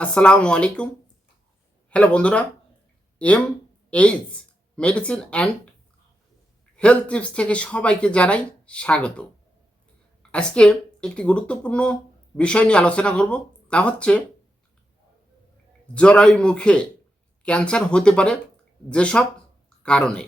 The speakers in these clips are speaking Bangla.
আসসালামু আলাইকুম। হ্যালো বন্ধুরা। M H medicine and health tips থেকে সবাইকে জানাই স্বাগত। আজকে একটি গুরুত্বপূর্ণ বিষয় নিয়ে আলোচনা করব। তা হচ্ছে, জরায়ু মুখে ক্যান্সার হতে পারে যেসব কারণে।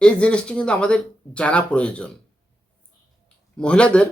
এই জিনিসটি কিন্তু আমাদের জানা প্রয়োজন। মহিলাদের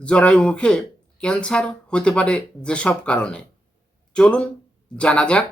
জরায়ু মুখে ক্যান্সার হতে পারে যেসব কারণে। চলুন জানা যাক।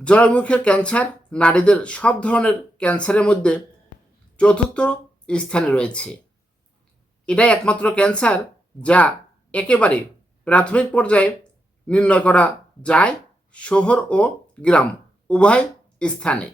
জরায়ুমুখের ক্যান্সার নারীদের সব ধরনের ক্যান্সারের মধ্যে চতুর্থ স্থানে রয়েছে। এটাই একমাত্র ক্যান্সার যা একেবারে প্রাথমিক পর্যায়ে নির্ণয় করা যায় শহর ও গ্রাম, উভয় স্থানে।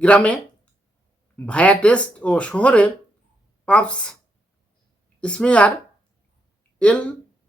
গ্রামে ভায়া টেস্ট ও শহরে পাপস স্মিয়ার এল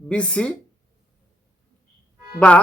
বিসি বা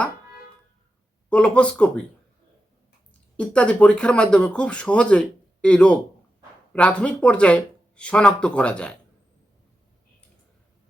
কোলোপোস্কোপি ইত্যাদি পরীক্ষার মাধ্যমে খুব সহজে এই রোগ প্রাথমিক পর্যায়ে শনাক্ত করা যায়।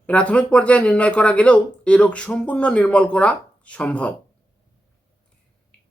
প্রাথমিক পর্যায়ে নির্ণয় করা গেলেও এই রোগ সম্পূর্ণ নির্মল করা সম্ভব।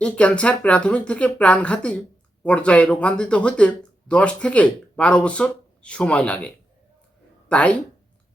এই ক্যান্সার প্রাথমিক থেকে প্রাণঘাতী পর্যায়ে রূপান্তরিত হতে দশ থেকে বারো বছর সময় লাগে। তাই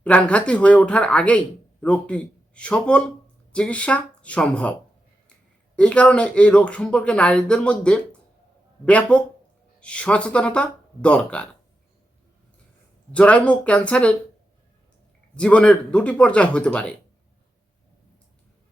প্রাণঘাতী হয়ে ওঠার আগেই রোগটি সফল চিকিৎসা সম্ভব। এই কারণে এই রোগ সম্পর্কে নারীদের মধ্যে ব্যাপক সচেতনতা দরকার। জরায়ুমুখ ক্যান্সারের জীবনের দুটি পর্যায় হতে পারে।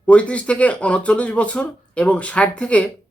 পঁয়ত্রিশ থেকে উনচল্লিশ বছর এবং ষাট থেকে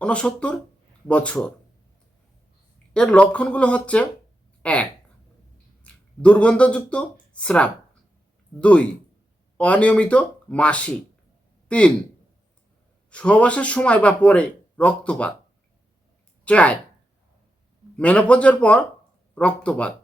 উনসত্তর বছর। এর লক্ষণগুলো হচ্ছে এক, দুর্গন্ধযুক্ত স্রাব। দুই অনিয়মিত মাসি। তিন, সহবাসের সময় বা পরে রক্তপাত। চার, মেনোপজের পর রক্তপাত।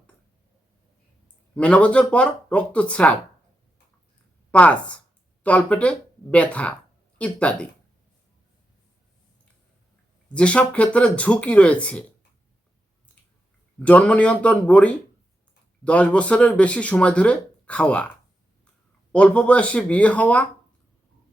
মেনোপজের পর রক্তস্রাব। পাঁচ, তলপেটে ব্যথা ইত্যাদি। যেসব ক্ষেত্রে ঝুঁকি রয়েছে, জন্ম নিয়ন্ত্রণ বড়ি, দশ বছরের বেশি সময় ধরে খাওয়া। অল্প বয়সে বিয়ে হওয়া,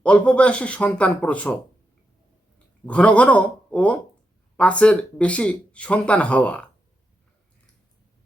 অল্প বয়সে সন্তান প্রসব। ঘন ঘন ও পাঁচের বেশি সন্তান হওয়া।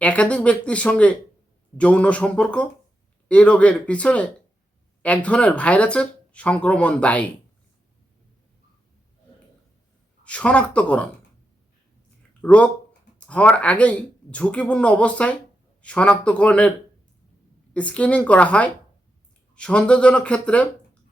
একাধিক ব্যক্তির সঙ্গে যৌন সম্পর্ক। এই রোগের পিছনে এক ধরনের ভাইরাসের সংক্রমণ দায়ী। শনাক্তকরণ। রোগ হওয়ার আগেই ঝুঁকিপূর্ণ অবস্থায় শনাক্তকরণের স্ক্রিনিং করা হয়। সন্দেহজনক ক্ষেত্রে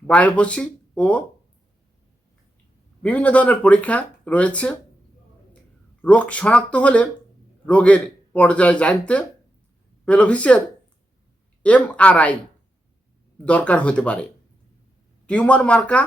বায়োপসি ও বিভিন্ন ধরনের পরীক্ষা রয়েছে। রোগ শনাক্ত হলে রোগের পর্যায় জানতে পেলোভিসের এমআরআই দরকার হতে পারে। টিউমার মার্কা,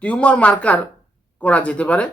টিউমার মার্কার করা যেতে পারে।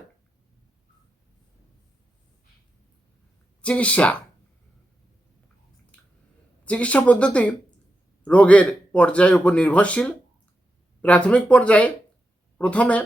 চিকিৎসা। চিকিৎসা পদ্ধতি রোগের পর্যায়ের উপর নির্ভরশীল। প্রাথমিক পর্যায়ে প্রথমে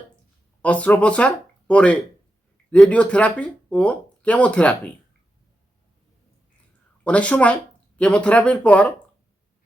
অস্ত্রোপচার, পরে রেডিওথেরাপি ও কেমোথেরাপি। অনেক সময় কেমোথেরাপির পর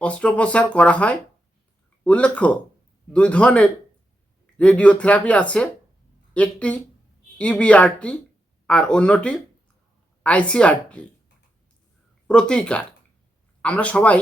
অস্ত্রোপচার করা হয়। উল্লেখ্য, দুই ধরনের রেডিওথেরাপি আছে, একটি ইবিআরটি আর অন্যটি আইসিআরটি প্রতিকার, আমরা সবাই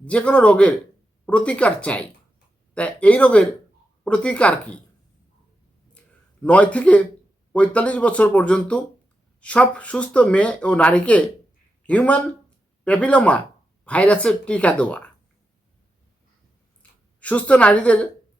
যে কোনো রোগের প্রতিকার চাই। তাই এই রোগের প্রতিকার কি? নয় থেকে পঁয়তাল্লিশ বছর পর্যন্ত সব সুস্থ মেয়ে ও নারীকে হিউম্যান প্যাপিলোমা ভাইরাসের টিকা দেওয়া। সুস্থ নারীদের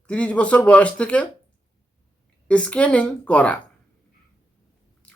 তিরিশ বছর বয়স থেকে স্ক্যানিং করা।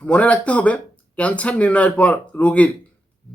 মনে রাখতে হবে, ক্যান্সার নির্ণয়ের পর রোগীর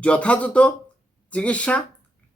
যথাযথ চিকিৎসা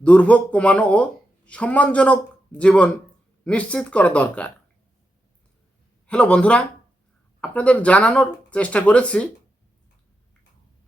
দুর্ভোগ কমানো ও সম্মানজনক জীবন নিশ্চিত করা দরকার। হ্যালো বন্ধুরা, আপনাদের জানানোর চেষ্টা করেছি,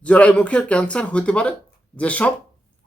জরায়ু ক্যান্সার হতে পারে যেসব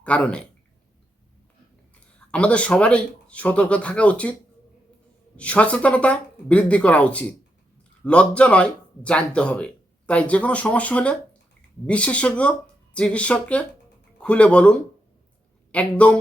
কারণে। আমাদের সবারই সতর্ক থাকা উচিত, সচেতনতা বৃদ্ধি করা উচিত। লজ্জা নয়, জানতে হবে। তাই যে কোনো সমস্যা হলে বিশেষজ্ঞ চিকিৎসককে খুলে বলুন একদম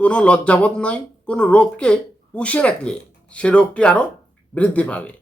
কোনো লজ্জাবোধ নয়, কোনো রোগকে পুষে রাখলে সে রোগটি আরও বৃদ্ধি পাবে।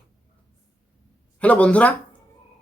হ্যালো বন্ধুরা,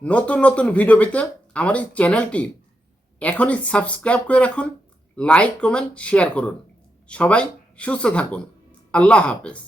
নতুন নতুন ভিডিও পেতে আমার এই চ্যানেলটি এখনই সাবস্ক্রাইব করে রাখুন লাইক কমেন্ট শেয়ার করুন। সবাই সুস্থ থাকুন। আল্লাহ হাফেজ।